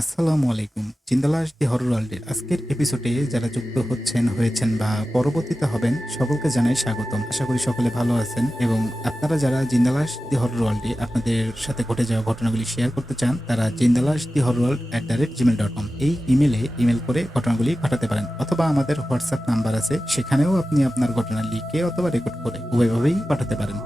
আসসালামু আলাইকুম। চিন্দালাস দি হরর ওয়ার্ল্ডের আজকের এপিসোডে যারা যুক্ত হচ্ছেন, হয়েছেন বা পরবর্তীতে হবেন, সকলকে জানাই স্বাগতম। আশা করি সকলে ভালো আছেন এবং আপনারা যারা জিন্দালাস দি হরর ওয়ার্ল্ডে আপনাদের সাথে ঘটে যাওয়া ঘটনাগুলি শেয়ার করতে চান, তারা জিন্দালাস the horror world at the rate Gmail dot com এই ইমেলে ইমেল করে ঘটনাগুলি পাঠাতে পারেন অথবা আমাদের হোয়াটসঅ্যাপ নাম্বার আছে, সেখানেও আপনি আপনার ঘটনা লিখে অথবা রেকর্ড করে উভয়ভাবেই পাঠাতে পারেন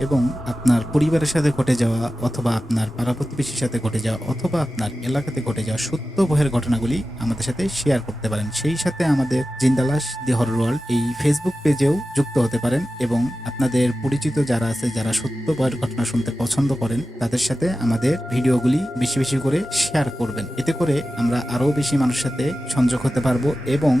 এবং আপনার পরিবারের সাথে ঘটে যাওয়া অথবা আপনার পাড়া প্রতিবেশীর সাথে ঘটে যাওয়া অথবা আপনার এলাকাতে ঘটে যাওয়া সত্য ভয়ের ঘটনাগুলি আমাদের সাথে শেয়ার করতে পারেন। সেই সাথে আমাদের জিন্দালাস দি হরর ওয়ার্ল্ড এই ফেসবুক পেজেও যুক্ত হতে পারেন এবং আপনাদের পরিচিত যারা আছে, যারা সত্য ভয়ের ঘটনা শুনতে পছন্দ করেন, তাদের সাথে আমাদের ভিডিওগুলি বেশি বেশি করে শেয়ার করবেন। এতে করে আমরা আরও বেশি মানুষের সাথে সংযোগ হতে পারব এবং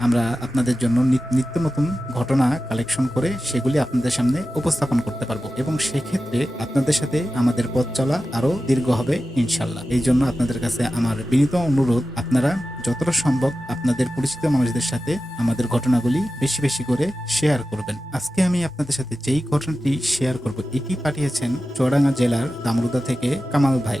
আমরা আপনাদের জন্য নিত- নিত্য নতুন ঘটনা কালেকশন করে সেগুলি আপনাদের সামনে উপস্থাপন করতে পারব এবং সেক্ষেত্রে আপনাদের সাথে আমাদের পথ চলা আরও দীর্ঘ হবে ইনশাল্লাহ। এই জন্য আপনাদের কাছে আমার বিনীত অনুরোধ, আপনারা যতটা সম্ভব আপনাদের পরিচিত মানুষদের সাথে আমাদের ঘটনাগুলি বেশি বেশি করে শেয়ার করবেন। আজকে আমি আপনাদের সাথে যেই ঘটনাটি শেয়ার করব, এটি পাঠিয়েছেন চুয়াডাঙ্গা জেলার দামরুদা থেকে কামাল ভাই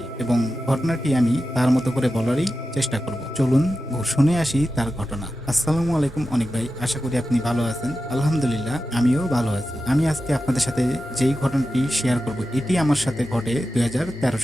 এবং ঘটনাটি আমি তার মতো করে বলারই চেষ্টা করব। চলুন শুনে আসি তার ঘটনা। আসসালামু আলাইকুম অনেক ভাই, আশা করি আপনি ভালো আছেন। আলহামদুলিল্লাহ, আমিও ভালো আছি। আমি আজকে আপনাদের সাথে যেই ঘটনাটি শেয়ার করব, এটি আমার সাথে ঘটে দুই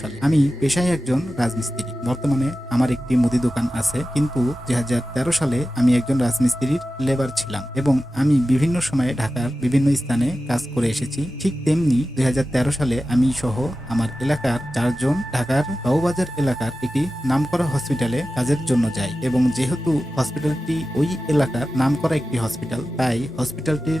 সালে। আমি পেশায় একজন রাজমিস্ত্রি। বর্তমানে আমার একটি মুদি দোকান আছে। কিন্তু দুই হাজার তেরো সালে আমি একজন রাজমিস্ত্রির লেবার ছিলাম এবং আমি বিভিন্ন সময়ে ঢাকার বিভিন্ন স্থানে কাজ করে এসেছি। ঠিক তেমনি দু হাজার তেরো সালে আমি সহ আমার এলাকার চারজন ঢাকার বাউবাজার এলাকার একটি নামকরা হসপিটালে কাজের জন্য যাই এবং যেহেতু হসপিটালটি ওই এলাকার নামকরা একটি হসপিটাল তাই হসপিটালটির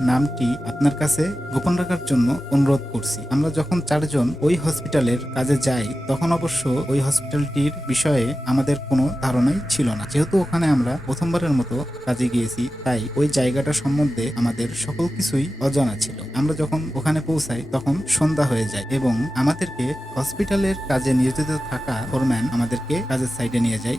নামটি আপনার কাছে গোপন রাখার জন্য অনুরোধ করছি। আমরা যখন চারজন ওই হসপিটালের কাজে যাই, তখন অবশ্য ওই হসপিটালটির বিষয়ে আমাদের কোনো ধারণাই ছিল না। যেহেতু ওখানে আমরা প্রথমবারের মতো কাজে গিয়েছি, তাই ওই জায়গাটা সম্বন্ধে আমাদের সকল কিছুই অজানা ছিল। আমরা যখন ওখানে পৌঁছাই, তখন সন্ধ্যা হয়ে যায় এবং আমাদেরকে হসপিটালের কাজে নিয়োজিত থাকা ফোরম্যান আমাদেরকে কাজের সাইডে নিয়ে যায়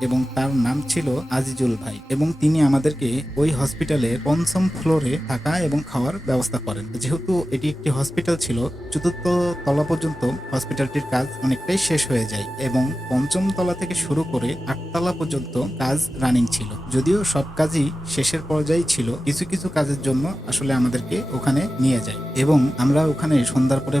এবং তার নাম ছিল আজিজুল ভাই এবং তিনি আমাদেরকে ওই হসপিটালের পঞ্চম ফ্লোরে থাকা এবং খাওয়ার ব্যবস্থা করেন। যেহেতু এটি একটি হসপিটাল ছিল, চতুর্থ তলা পর্যন্ত হসপিটালটির কাজ অনেকটাই শেষ হয়ে যায় এবং পঞ্চম তলা থেকে শুরু করে আটতলা পর্যন্ত কাজ রানিং ছিল। যদিও সব কাজই শেষের পর্যায়ে ছিল। কিছু কিছু কাজের জন্য আসলে আমাদেরকে ওখানে নিয়ে যায়। এবং আমরা ওখানে সন্ধ্যার পরে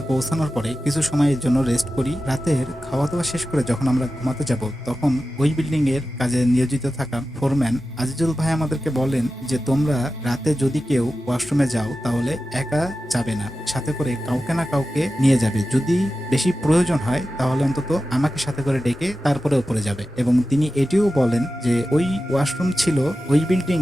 পৌঁছানোর পরে কিছু সময়ের জন্য রেস্ট করি। রাতের খাওয়া দাওয়া শেষ করে যখন আমরা ঘুমাতে যাব, তখন ওই বিল্ডিং এর কাজে নিয়োজিত থাকা ফোরম্যান আজিজুল ভাই আমাদেরকে বলেন যে, তোমরা রাতে যদি কেউ ওয়াশরুমে যাও, তাহলে একা যাবে না। সাথে করে কাউকে না কাউকে নিয়ে যাবে। যদি বেশি প্রয়োজন হয়, তাহলে অন্তত আমাকে সাথে করে ডেকে তারপরে উপরে যাবে। এবং তিনি এটিও বলেন যে ওই ওয়াশরুম ছিল ওই বিল্ডিং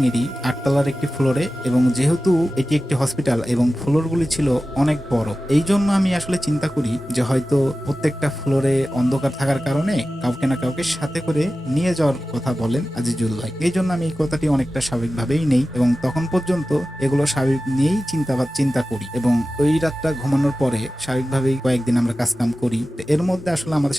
এরই আটতলার একটি ফ্লোরে এবং যেহেতু এটি একটি হসপিটাল এবং ফ্লোরগুলি ছিল অনেক বড়, এই জন্য আমি আসলে চিন্তা করি যে হয়তো প্রত্যেকটা ফ্লোরে অন্ধকার থাকার কারণে কাউকে না কাউকে সাথে করে নিয়ে যাওয়ার কথা বলেন আজিজুল ভাই। এই জন্য আমি এই কথাটি অনেকটা স্বাভাবিকভাবেই নেই এবং তখন পর্যন্ত এগুলো স্বাভাবিক নিয়েই চিন্তা চিন্তা করি এবং ওই রাতটা ঘুমানোর পরে স্বাভাবিকভাবেই কয়েকদিন আমরা কাজ কাম করি। এর মধ্যে আসলে আমাদের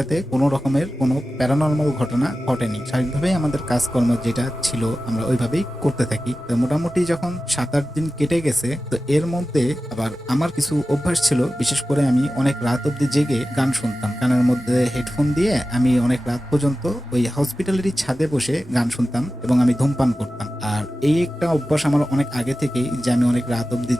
সাথে কোনো রকমের কোনো প্যারানর্মাল ঘটনা ঘটেনি। স্বাভাবিকভাবেই আমাদের কাজকর্ম যেটা ছিল আমরা ওইভাবেই করতে থাকি। তো মোটামুটি যখন সাত আট দিন কেটে গেছে, তো এর মধ্যে আবার আমার কিছু অভ্যাস ছিল। বিশেষ করে আমি অনেক রাত অব্দি জেগে গান শুনতাম। গানের মধ্যে হেডফোন দিয়ে আমি অনেক রাত পর্যন্ত ওই হসপিটালেরই ছাদে বসে গান শুনতাম এবং আমি ধূমপান করতাম। আর এই একটা অভ্যাস আমার অনেক আগে থেকেই যে আমি অনেক রাত অব্দি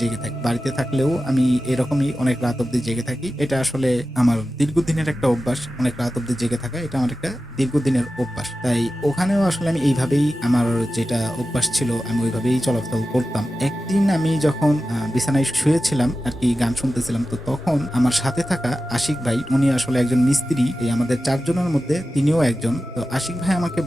জেগে থাকি। বাড়িতে থাকলেও আমি এরকমই অনেক রাত অব্দি জেগে থাকি। এটা আসলে আমার দীর্ঘদিনের একটা অভ্যাস। অনেক রাত অব্দি জেগে থাকা এটা আমার একটা দীর্ঘদিনের অভ্যাস। তাই ওখানেও আসলে আমি এইভাবেই আমার যেটা অভ্যাস ছিল, আমি ওইভাবেই চলাচল করতাম। একদিন আমি যখন বিছানায় শুয়েছিলাম, আর কি গান শুনতেছিলাম, তো তখন আমার সাথে থাকা আশিক ভাই, উনি আসলে একজন মিস্ত্রি, এই আমাদের চারজনের মধ্যে তিনিও একজন। তো আশিক ভাই আমাকে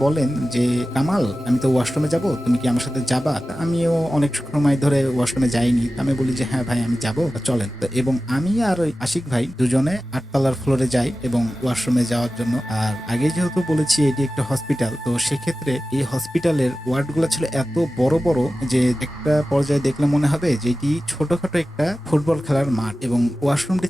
বলেন যে, কামাল, আমি তো ওয়াশরুমে যাব, তুমি কি আমার সাথে যাবা? আমিও অনেক সময় ধরে ওয়াশরুমে যাইনি। আমি বলি যে হ্যাঁ ভাই, আমি যাব চলেন। তো এবং আমি আর ওই আশিক ভাই দুজনে আটতলার ফ্লোরে যাই এবং ওয়াশরুমে যাওয়ার জন্য। আর আগে যেহেতু বলেছি, এটি একটা হসপিটাল তো সেক্ষেত্রে এই হসপিটালের ওয়ার্ডগুলো ছিল এত বড় বড় যে একটা পর্যায়ে দেখলে মনে হবে যে এটি ছোটখাটো একটা ফুটবল খেলার মাঠ এবং ওয়াশরুমটি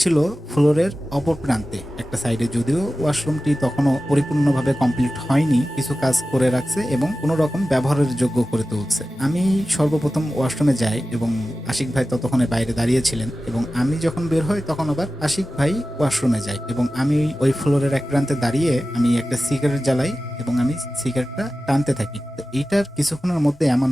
ছিল ফ্লোরের অপর প্রান্তে। একটা সাইডে যদিও ওয়াশরুমটি তখনও পরিপূর্ণভাবে কমপ্লিট হয়নি, কিছু কাজ করে রাখছে এবং কোনো রকম ব্যবহারের যোগ্য করে তুলছে। আমি সর্বপ্রথম ওয়াশরুমে যাই এবং আশিক ভাই ততক্ষণে বাইরে দাঁড়িয়েছিলেন এবং আমি যখন বের হই তখন আবার আশিক ভাই ওয়াশরুমে যাই এবং আমি ওই ফ্লোরের এক প্রান্তে দাঁড়িয়ে আমি একটা সিগারেট জ্বালাই এবং আমি সিগারেটটা টানতে থাকি। তো এইটার কিছুক্ষণের মধ্যে আমার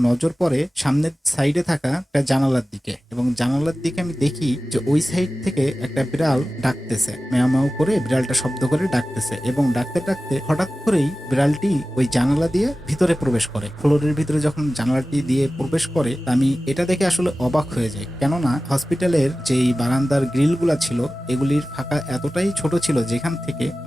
নজর পড়ে সামনের সাইডে থাকা একটা জানালার দিকে এবং জানালার দিকে আমি দেখি যে ওই সাইড থেকে একটা বিড়াল ডাকতেছে। ম্যাও করে বিড়ালটা শব্দ করে ডাকতেছে এবং ডাকতে ডাকতে হঠাৎ করেই বিড়ালটি ওই জানালা দিয়ে ভিতরে প্রবেশ করে। ফ্লোরের ভিতরে যখন জানালাটি দিয়ে প্রবেশ করে আমি এটা দেখে আসলে অবাক হয়ে যাই। কেননা হসপিটালের যেই বারান্দার গ্রিলগুলা ছিল, এগুলির ফাঁকা এতটাই ছোট ছিল যেখান থেকে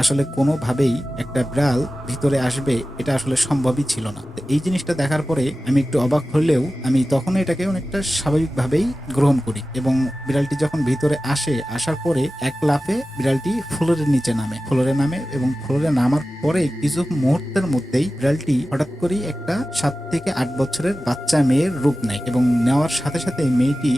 আসলে কোনোভাবেই একটা বিড়াল ভিতরে আসবে এটা আসলে সম্ভবই ছিল না। এই জিনিসটা দেখার পরে আমি একটু অবাক হলেও আমি তখন এটাকে অনেকটা স্বাভাবিকভাবেই গ্রহণ করি এবং বিড়ালটি যখন ভিতরে আসে, আসার পরে এক লাফে বিড়ালটি ফ্লোরের নিচে নামে। ফ্লোরে নামে এবং ফ্লোরে নামার পরে কিছু মুহূর্তের মধ্যেই বিড়ালটি হঠাৎ করেই একটা সাত থেকে আট বছরের বাচ্চা মেয়ের রূপ নেয় এবং নেওয়ার সাথে সাথে মেয়েটি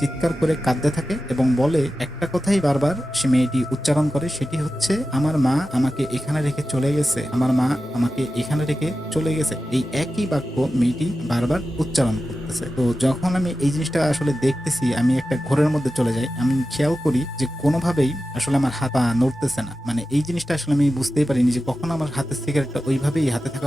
চিৎকার করে কাঁদতে থাকে এবং বলে, একটা কথাই বারবার সে মেয়েটি উচ্চারণ করে, সেটি হচ্ছে, আমার মা আমাকে এখানে রেখে চলে গেছে। আমার মা আমাকে এখানে রেখে চলে গেছে। এই একই বাক্য মেয়েটি বারবার উচ্চারণ করতেছে। তো যখন আমি এই জিনিসটা আসলে দেখতেছি, আমি একটা ঘরের মধ্যে চলে যাই। আমি খেয়াল করি যে কোনোভাবেই আসলে আমার হাত পা নড়তেছে না। মানে এই জিনিসটা আসলে আমি বুঝতেই পারিনি যে কখন আমার হাতের সিগারেটটা ওইভাবেই হাতে থাকা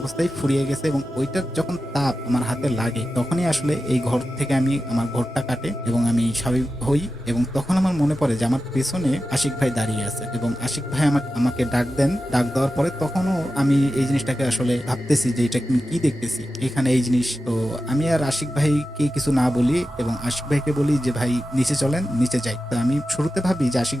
অবস্থায় ফুরিয়ে গেছে এবং ওইটার যখন তাপ আমার হাতে লাগে, তখনই আসলে এই ঘর থেকে আমি আমার ঘরটা কাটে এবং আমি স্বাভাবিক হই এবং তখন আমার মনে পড়ে যে আমার পেছনে আশিক ভাই দাঁড়িয়ে আছে এবং আশিক ভাই আমাকে আমাকে ডাক দেন। ডাক দেওয়ার পরে তখনও আমি এই জিনিসটাকে আসলে ভাবতেছি যে এটা কি দেখতেছি? এখানে এই জিনিস, তো আমি আর আশিক ভাইকে কিছু না বলি এবং আশিক ভাইকে বলি যে, ভাই, নিচে চলেন, নিচে যাই। তো আমি শুরুতে ভাবি যে, আশিক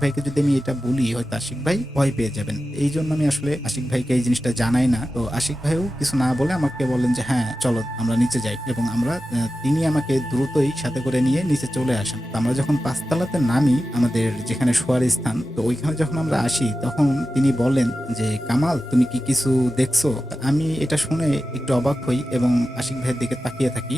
ভাইকে যদি আমি এটা বলি, হয়তো আশিক ভাই ভয় পেয়ে যাবেন। এই জন্য আমি আসলে আশিক ভাইকে এই জিনিসটা জানাই না। তো আশিক ভাইও কিছু না বলে আমাকে বলেন যে হ্যাঁ চলো, আমরা নিচে যাই। এবং আমরা তিনি আমাকে দ্রুতই সাথে করে নিয়ে নিচে চলে আসেন। তো আমরা যখন পাঁচতলাতে নামি, আমাদের যেখানে শোয়ার স্থান, তো ওইখানে যখন আমরা আসি, তখন তিনি বলেন যে, কামাল, তুমি কি কিছু দেখছ? আমি এটা শুনে একটু অবাক হই এবং আশিক ভাইয়ের দিকে তাকিয়ে থাকি।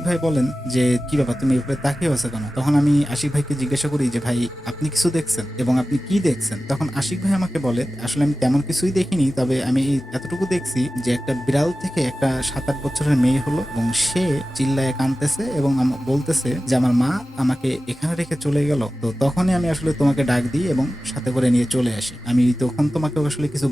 তো আশিক ভাই বলেন যে, কি ব্যাপার? তুমি এভাবে তাকিয়ে আছো কেন? তখন আমি আশিক ভাইকে জিজ্ঞাসা করি যে, ভাই, আপনি কিছু দেখছেন এবং আপনি কি দেখছেন? তখন আশিক ভাই আমাকে বলে, আসলে আমি তেমন কিছুই দেখিনি, তবে আমি এতটুকু দেখছি যে, একটা বিড়াল থেকে একটা সাত আট বছরের মেয়ে হলো এবং সে চিল্লায় কানতেছে এবং বলতেছে যে, আমার মা আমাকে এখানে রেখে চলে গেল। তো তখনই আমি আসলে তোমাকে ডাক দিই এবং সাথে করে নিয়ে চলে আসি। আমি তখন তোমাকে আসলে কিছু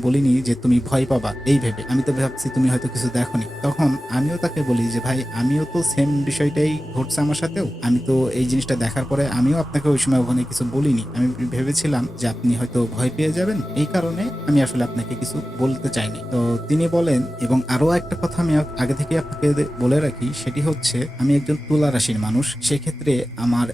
বলিনি যে, তুমি ভয় পাবা, এই ভেবে। আমি তো ভাবছি তুমি হয়তো কিছু দেখোনি। তখন আমিও তাকে বলি যে, ভাই, আমিও তো সেম বিষয়টাই ঘটছে আমার সাথেও। আমি তো এই জিনিসটা দেখার পরে আমিও আপনাকে ওই সময় ওখানে কিছু বলিনি। আমি ভেবেছিলাম যে আপনি হয়তো ভয় পেয়ে যাবেন। এই কারণে আমি আসলে আপনাকে কিছু বলতে চাইনি। তো তিনি বলেন, এবং আরও একটা কথা আমি আগে থেকে আপনাকে বলে রাখি, সেটি হচ্ছে আমি একজন তুলা রাশির মানুষ। সেক্ষেত্রে আমার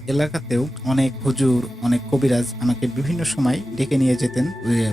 এলাকাতেও অনেক হুজুর, অনেক কবিরাজ আমাকে বিভিন্ন সময় ডেকে নিয়ে যেতেন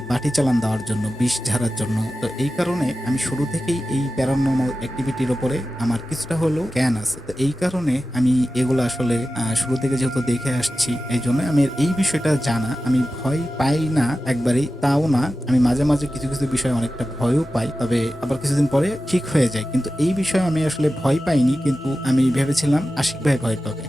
বাটি চালান দেওয়ার জন্য, বিষ ঝাড়ার জন্য। তো এই কারণে আমি শুরু থেকেই এই প্যারানর্মাল অ্যাক্টিভিটির উপরে আমার কিছুটা হলেও জ্ঞান আছে। তো এই কারণে আমি এগুলো আসলে শুরু থেকে যেহেতু দেখে আসছি, এই জন্য আমি এই বিষয়টা জানা, আমি ভয় পাই না একবারেই তাও না। আমি মাঝে মাঝে কিছু কিছু বিষয়ে অনেকটা ভয়ও পাই, তবে আবার কিছুদিন পরে ঠিক হয়ে যায়। কিন্তু এই বিষয়ে আমি আসলে ভয় পাইনি, কিন্তু আমি ভেবেছিলাম আশিক ভাই ভয় পাবে।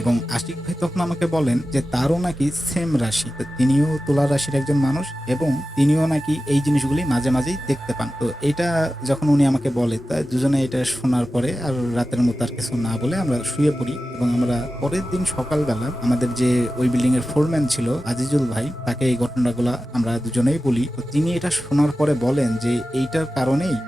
এবং আশিক ভাই তখন আমাকে বলেন যে, তারও নাকি সেম রাশি। তিনিও তুলা রাশির একজন মানুষ এবং তিনিও নাকি এই জিনিসগুলি মাঝে মাঝেই দেখতে পান। তো এটা যখন উনি আমাকে বলে, তা দুজনে এটা শোনার পরে আর রাতের মতো আর কিছু না বলে আমরা শুয়ে পড়ি এবং আমরা পরের দিন সকালবেলা আমাদের যে ওই বিল্ডিং এর ফোরম্যান ছিল আজিজুল ভাই, তাকে এই ঘটনাগুলো আমরা দুজনেই বলি। তো তিনি এটা শোনার পরে বলেন যে, এইটার কারণেই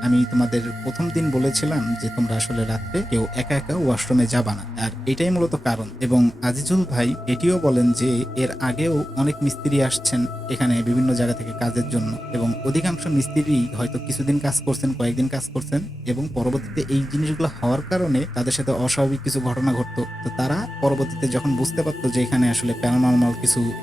আমি তোমাদের প্রথম দিন বলেছিলাম যে তোমরা আসলে রাত্রে কেউ একা একা ওয়াশরুমে যাবা না। আর এটাই মূলত কারণ। এবং আজিজুল ভাই এটিও বলেন যে, এর আগেও অনেক মিস্ত্রি আসছেন এখানে বিভিন্ন জায়গা থেকে কাজের জন্য এবং অধিকাংশ মিস্ত্রি হয়তো কিছুদিন কাজ করছেন, কয়েকদিন কাজ করছেন এবং পরবর্তীতে এই জিনিসগুলো হওয়ার কারণে তাদের সাথে অস্বাভাবিক কিছু কিছু ঘটনা ঘটতো। তো তারা পরবর্তীতে যখন বুঝতে পারতো যে এখানে আসলে প্যারানর্মাল কিছু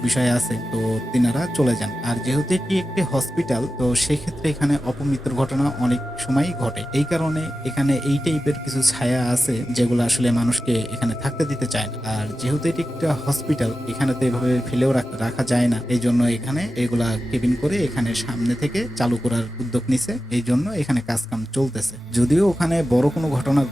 বিষয় আছে, তো তিনারা চলে যান। আর যেহেতু এটি একটি হসপিটাল, তো সেই ক্ষেত্রে এখানে অপমৃত্যুর ঘটনা অনেক সময় ঘটে। এই কারণে এখানে এই টাইপের কিছু ছায়া আছে যেগুলো আসলে মানুষকে এখানে থাকতে দিতে চায় না। আর যেহেতু এটি একটা হসপিটাল এখানে তো এভাবে ফেলেও রাখ- রাখা যায় না। এই জন্য এখানে এগুলা কেবিন করে এখানে সামনে থেকে চালু করার উদ্যোগ নিছে। এই জন্য এখানে কাজ কাম চলতেছে। যদিও ওখানে বড় কোনো ঘটনা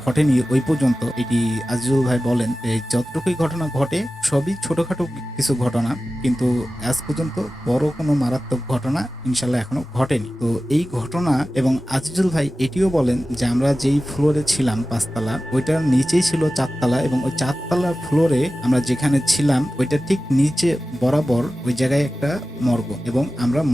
ঘটেনি ওই পর্যন্ত, এটি আজিজুল ভাই বলেন, এই যতটুকুই ঘটনা ঘটে, সবই ছোটখাটো কিছু ঘটনা, কিন্তু আজ পর্যন্ত বড় কোনো মারাত্মক ঘটনা ইনশাল্লাহ এখনও ঘটেনি। তো এই ঘটনা এবং আজিজুল ভাই এটিও বলেন যে, আমরা যেই ফ্লোরে ছিলাম পাঁচতলা, ওইটার নিচেই ছিল চারতলা এবং ওই চারতলা ফ্লোরে আমরা যেখানে ছিলাম, ওইটা ঠিক নিচে বরাবর ওই জায়গায় একটা মর্গ এবং আমরা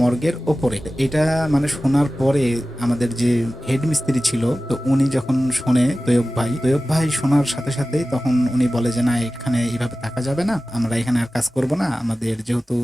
মর্গের ওপরে। এটা মানে শোনার পরে আমাদের যে হেড মিস্ত্রি ছিল, তো উনি যখন শোনে তৈয়ব ভাই তৈয়ব ভাই শোনার সাথে সাথেই তখন উনি বলে যে, না, এখানে এইভাবে থাকা যাবে না। আমরা এখানে আর কাজ করব না। আমাদের যেহেতু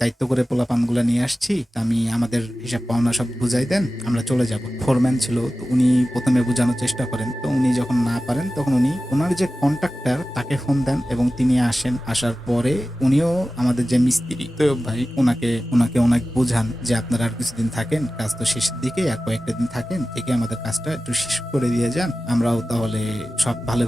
দায়িত্ব করে পোলাপানগুলো নিয়ে আসছি, তা আমি আমাদের হিসাব পাওনা সব বুঝাই দেন, আমরা চলে যাব। ফোরম্যান ছিল, তো উনি প্রথমে বোঝানোর চেষ্টা করেন। তো উনি যখন না পারেন, তখন উনি ওনার যে কন্ট্রাক্টর, তাকে ফোন দেন এবং তিনি আসেন। আসার পরে উনিও আমাদের যে মিস্ত্রি তৈয়ব ভাই, ওনাকে ওনাকে ওনাকে বোঝান যে, আপনারা আর কিছুদিন থাকেন, কাজ তো শেষের দিকে, আর কয়েকটা দিন থাকেন, থেকে আমাদের কাজটা একটু শেষ করে দিয়ে যান। আমরাও তাহলে সব ভালো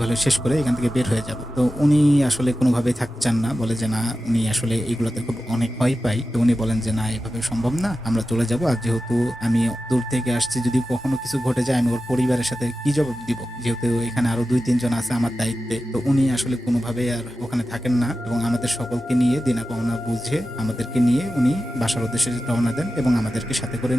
ভালো শেষ করে এখান থেকে বের হয়ে যাব। তো উনি আসলে কোনোভাবেই থাকতে চান না, বলে যে না, উনি আসলে এইগুলোতে খুব অনেক ভয় পাই তো উনি বলেন যে, না, এভাবে সম্ভব না, আমরা চলে যাব। আর যেহেতু আমি দূর থেকে আসছি, যদি কখনো কিছু ঘটে যায়, আমি ওর পরিবারের সাথে কি জবাব দিব? যেহেতু এখানে আরও দুই তিনজন আছে আমার দায়িত্বে। তো উনি আসলে কোনোভাবেই আর ওখানে থাকেন না এবং আমাদের সকলকে নিয়ে দিনা পাওনা বুঝে আমাদেরকে নিয়ে উনি বাসার উদ্দেশ্যে রওনা দেন এবং আমাদেরকে সাথে করে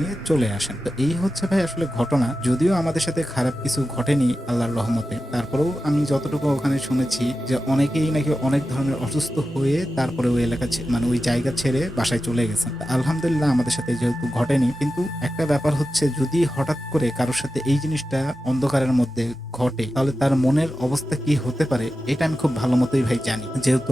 নিয়ে চলে আসেন। তো এই হচ্ছে ভাই আসলে ঘটনা। যদিও আমাদের সাথে খারাপ কিছু ঘটেনি আল্লাহর রহমতে, তারপরেও আমি যতটুকু ওখানে শুনেছি যে অনেকেই নাকি অনেক ধরনের অসুস্থ হয়ে তারপরে ওই এলাকা মানে ওই জায়গা ছেড়ে বাসায় চলে গেছেন। আলহামদুলিল্লাহ আমাদের সাথে যেহেতু ঘটেনি, কিন্তু একটা ব্যাপার হচ্ছে যদি হঠাৎ করে কারোর সাথে এই জিনিসটা অন্ধকারের মধ্যে ঘটে, তাহলে তার মনের অবস্থা কি হতে পারে? এটা আমি খুব ভালো মতোই ভাই জানি। যেহেতু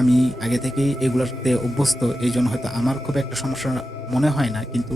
আমি আগে থেকেই এগুলোতে অভ্যস্ত এই জন্য হয়তো আমার খুব একটা সমস্যা মনে হয় না, কিন্তু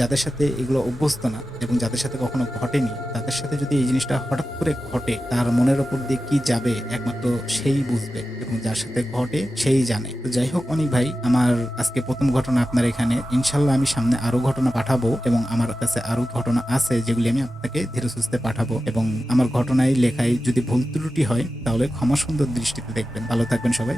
যাদের সাথে এগুলো অভ্যস্ত না এবং যাদের সাথে কখনো ঘটেনি, তাদের সাথে যদি এই জিনিসটা হঠাৎ করে ঘটে, তার মনের ওপর দিয়ে কি যাবে একমাত্র সেই বুঝবে এবং যার সাথে ঘটে সেই জানে। তো যাই হোক, অনেক ভাই, আমার আজকে প্রথম ঘটনা আপনার এখানে। ইনশাল্লাহ আমি সামনে আরও ঘটনা পাঠাবো এবং আমার কাছে আরও ঘটনা আছে যেগুলি আমি আপনাকে ধীরে সুস্থে পাঠাবো এবং আমার ঘটনায় লেখায় যদি ভুল ত্রুটি হয়, তাহলে ক্ষমা সুন্দর দৃষ্টিতে দেখবেন। ভালো থাকবেন সবাই।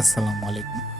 আসসালামু আলাইকুম।